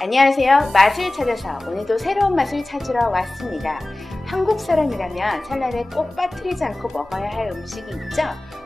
안녕하세요. 맛을 찾아서 오늘도 새로운 맛을 찾으러 왔습니다. 한국 사람이라면 설날에 꼭 빠뜨리지 않고 먹어야 할 음식이 있죠?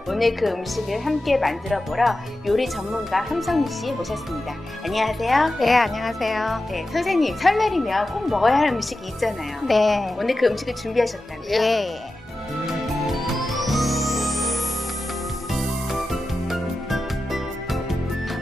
오늘 그 음식을 함께 만들어 보러 요리 전문가 함성미 씨 모셨습니다. 안녕하세요. 네, 안녕하세요. 네, 선생님, 설날이면 꼭 먹어야 할 음식이 있잖아요. 네. 오늘 그 음식을 준비하셨다고요? 예,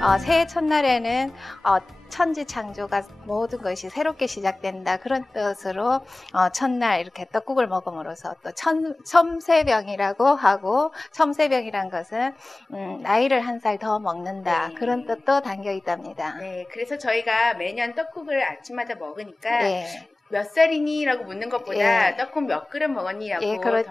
어, 새해 첫날에는 어, 천지 창조가 모든 것이 새롭게 시작된다 그런 뜻으로 어, 첫날 이렇게 떡국을 먹음으로써 또 천, 첨세병이라고 하고 첨세병이란 것은 음, 나이를 한 살 더 먹는다 네. 그런 뜻도 담겨 있답니다. 네, 그래서 저희가 매년 떡국을 아침마다 먹으니까 네. 몇 살이니? 라고 묻는 것보다 예. 떡국 몇 그릇 먹었니?라고 예, 그렇죠.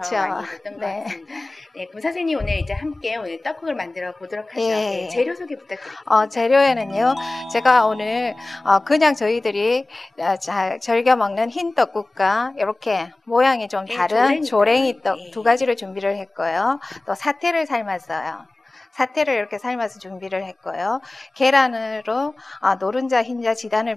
더 많이 묻던 것 네. 같습니다. 네, 그럼 선생님 오늘 이제 함께 오늘 떡국을 만들어 보도록 하죠. 예. 네, 재료 소개 부탁드립니다. 어, 재료에는요, 제가 오늘 어, 그냥 저희들이 어, 자- 즐겨 먹는 흰 떡국과 이렇게 모양이 좀 네, 다른 조랭이 조랭이 떡. 떡 네. 두 가지를 준비를 했고요. 또 사태를 삶았어요. 사태를 이렇게 삶아서 준비를 했고요. 계란으로 어, 노른자, 흰자, 지단을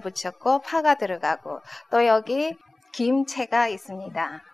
붙였고 파가 들어가고 또 여기 김채가 있습니다.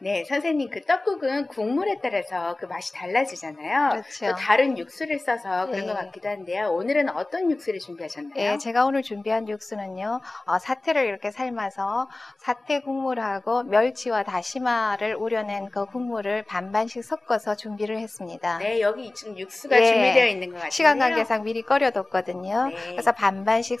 네, 선생님 그 떡국은 국물에 따라서 그 맛이 달라지잖아요. 그렇죠. 또 다른 육수를 써서 그런 예. 것 같기도 한데요. 오늘은 어떤 육수를 준비하셨나요? 예, 제가 오늘 준비한 육수는요, 어, 사태를 이렇게 삶아서 사태 국물하고 멸치와 다시마를 우려낸 그 국물을 반반씩 섞어서 준비를 했습니다. 네, 여기 지금 육수가 예. 준비되어 있는 것 같아요. 시간 관계상 미리 끓여뒀거든요. 네. 그래서 반반씩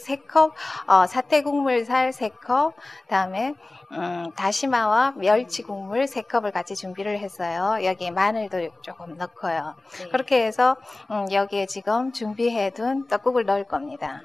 세컵 어, 사태 국물 살 세컵 다음에 음, 다시마와 멸치 국물 세컵을 같이 준비를 했어요. 여기 마늘도 조금 넣고요. 네. 그렇게 해서 음, 여기에 지금 준비해둔 떡국을 넣을 겁니다.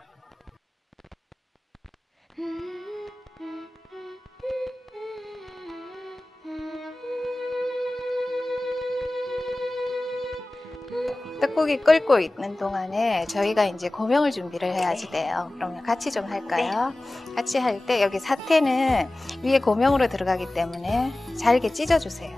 떡국이 끓고 있는 동안에 저희가 이제 고명을 준비를 해야지 돼요. 그러면 같이 좀 할까요? 같이 할 때 여기 사태는 위에 고명으로 들어가기 때문에 잘게 찢어주세요.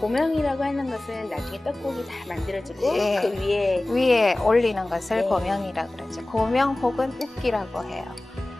고명이라고 하는 것은 나중에 떡국이 다 만들어지고 예. 그 위에 위에 올리는 것을 네. 고명이라 그러죠. 고명 혹은 욱기라고 해요.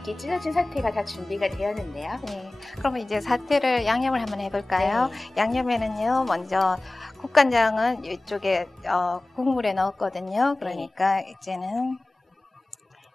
이렇게 찢어진 사태가 다 준비가 되었는데요. 네. 그러면 이제 사태를 양념을 한번 해볼까요? 네. 양념에는요, 먼저 국간장은 이쪽에 어, 국물에 넣었거든요. 그러니까 이제는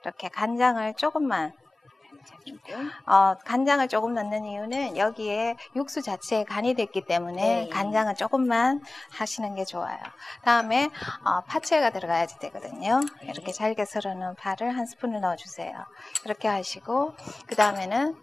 이렇게 간장을 조금만 조금. 어, 간장을 조금 넣는 이유는 여기에 육수 자체에 간이 됐기 때문에 네. 간장은 조금만 하시는 게 좋아요. 다음에 어, 파채가 들어가야지 되거든요. 네. 이렇게 잘게 썰어놓은 파를 한 스푼을 넣어주세요. 이렇게 하시고 그 다음에는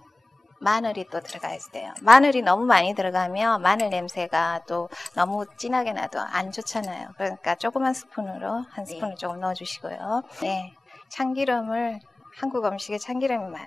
마늘이 또 들어가야지 돼요. 마늘이 너무 많이 들어가면 마늘 냄새가 또 너무 진하게 나도 안 좋잖아요. 그러니까 조그만 스푼으로 한 네. 스푼을 조금 넣어주시고요. 네, 참기름을 한국 음식에 참기름이 많,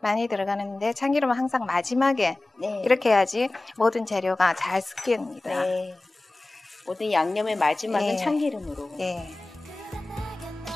많이 들어가는데 참기름은 항상 마지막에 네. 이렇게 해야지 모든 재료가 잘 섞입니다. 네. 모든 양념의 마지막은 예. 참기름으로. 예.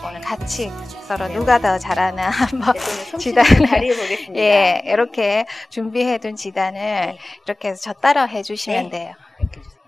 오늘 같이 서로 누가 더 잘하나 한번 네, 지단을- 솜씨를 발휘해 보겠습니다. 예, 이렇게 준비해둔 지단을 네. 이렇게 해서 저 따라 해주시면 네. 돼요.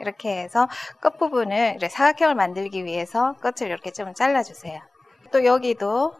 이렇게 해서 끝 부분을 이렇게 사각형을 만들기 위해서 끝을 이렇게 좀 잘라주세요. 또 여기도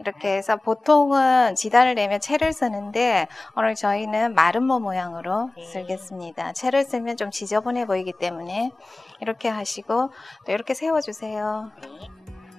이렇게 해서 보통은 지단을 내면 채를 쓰는데 오늘 저희는 마름모 모양으로 네. 쓸겠습니다. 채를 쓰면 좀 지저분해 보이기 때문에 이렇게 하시고 또 이렇게 세워주세요. 네.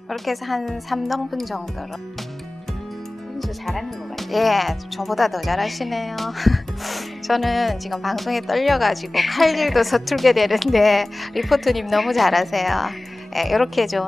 이렇게 해서 한 3등분 정도로. 음, 저 잘하는 것 같아요. 예, 저보다 더 잘하시네요. 저는 지금 방송에 떨려가지고 칼질도 서툴게 되는데 리포트님 너무 잘하세요. 예, 이렇게 좀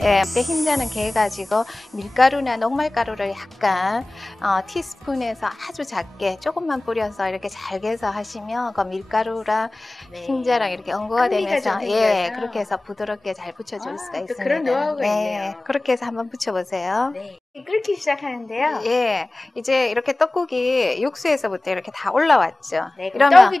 예, 흰자는 개 가지고 밀가루나 녹말가루를 약간 어, 티스푼에서 아주 작게 조금만 뿌려서 이렇게 잘게서 하시면 그 밀가루랑 네. 흰자랑 이렇게 풍미가 되면서 좀 예. 그렇게 해서 부드럽게 잘 붙여줄 아, 수가 또 있습니다. 그런 노하우가 예, 있네요. 그렇게 해서 한번 붙여보세요. 네. 끓기 시작하는데요. 예, 이제 이렇게 떡국이 육수에서부터 이렇게 다 올라왔죠. 네, 이러면 떡이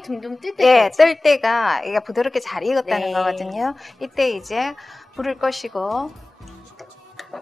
둥둥 뜰 예, 때까지. 뜰 때가 이게 부드럽게 잘 익었다는 네. 거거든요. 이때 이제 불을 꺼시고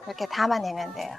이렇게 담아내면 돼요.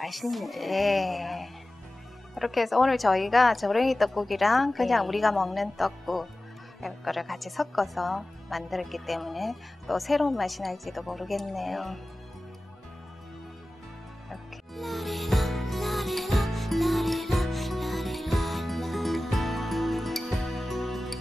맛있는데. 예. 이렇게 해서 오늘 저희가 저랭이 떡국이랑 그냥 네. 우리가 먹는 떡국 이거를 같이 섞어서 만들었기 때문에 또 새로운 맛이 날지도 모르겠네요.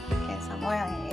이렇게 해서 모양이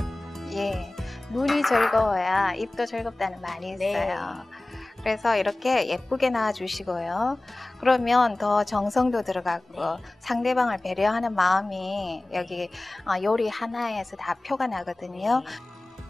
예 눈이 즐거워야 입도 즐겁다는 말이 네. 있어요. 네. 그래서 이렇게 예쁘게 나와주시고요. 그러면 더 정성도 들어가고 네. 상대방을 배려하는 마음이 네. 여기 아, 요리 하나에서 다 표가 나거든요.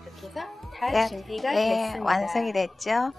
이렇게 해서 다 네, 준비가 네, 됐습니다. 완성이 됐죠.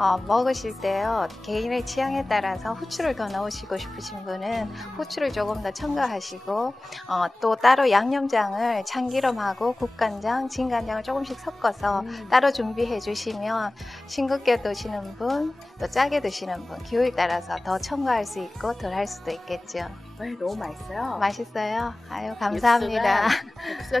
어, 먹으실 때요 개인의 취향에 따라서 후추를 더 넣으시고 싶으신 분은 후추를 조금 더 첨가하시고 어, 또 따로 양념장을 참기름하고 국간장, 진간장을 조금씩 섞어서 음. 따로 준비해 주시면 싱겁게 드시는 분, 또 짜게 드시는 분 기호에 따라서 더 첨가할 수 있고 덜 할 수도 있겠죠. 와, 너무 맛있어요. 맛있어요. 아유 감사합니다. 육수가, 육수가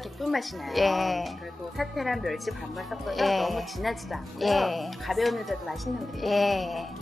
기쁜 맛이 나요. 예. 그리고 사태랑 멸치 반반 섞어서 예. 너무 진하지도 않고요. 예. 가벼우면서도 맛있는 거예요. 예.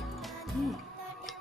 음,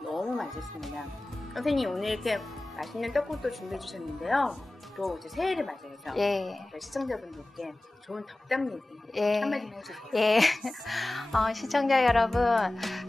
너무 맛있습니다. 선생님 오늘 이렇게 맛있는 떡국도 준비해 주셨는데요. 또 이제 새해를 맞이해서 예. 저희 시청자분들께 좋은 덕담 얘기 예. 한마디만 해주세요. 예. 어, 시청자 여러분,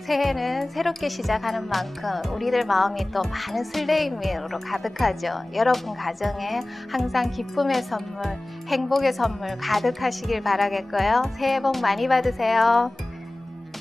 새해는 새롭게 시작하는 만큼 우리들 마음이 또 많은 설레임으로 가득하죠. 여러분 가정에 항상 기쁨의 선물, 행복의 선물 가득하시길 바라겠고요. 새해 복 많이 받으세요.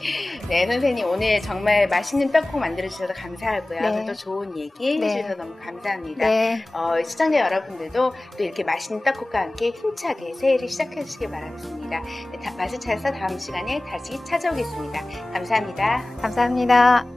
네, 선생님 오늘 정말 맛있는 떡국 만들어 주셔서 감사하고요. 네. 또 좋은 얘기 네. 해주셔서 너무 감사합니다. 네. 어, 시청자 여러분들도 또 이렇게 맛있는 떡국과 함께 힘차게 새해를 시작하시길 바라겠습니다. 네, 다- 맛을 찾아서 다음 시간에 다시 찾아오겠습니다. 감사합니다. 감사합니다.